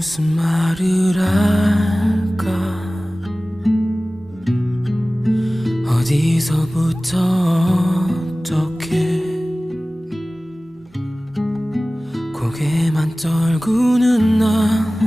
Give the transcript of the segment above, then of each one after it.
무슨 말을 할까? 어디서부터 어떻게? 고개만 떨구는 나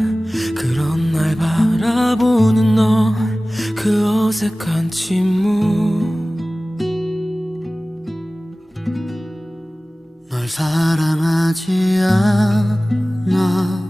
그런 날 바라보는 너 그 어색한 침묵. 널 사랑하지 않아.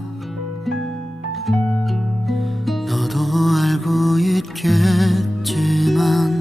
있겠지만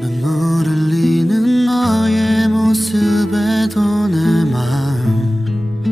눈물 흘리는 너의 모습에도 내 마음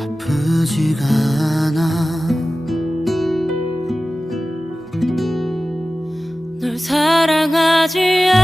아프지가 않아. 널 사랑하지 않아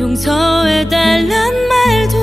용서해달란 말도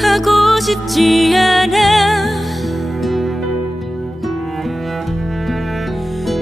하고 싶지 않아.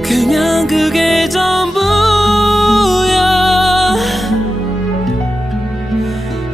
그냥 그게 전부야.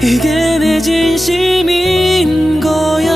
이게 내 진심인 거야.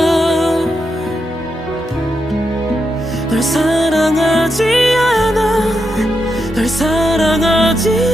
널 사랑하지 않아. 널 사랑하지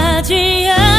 않아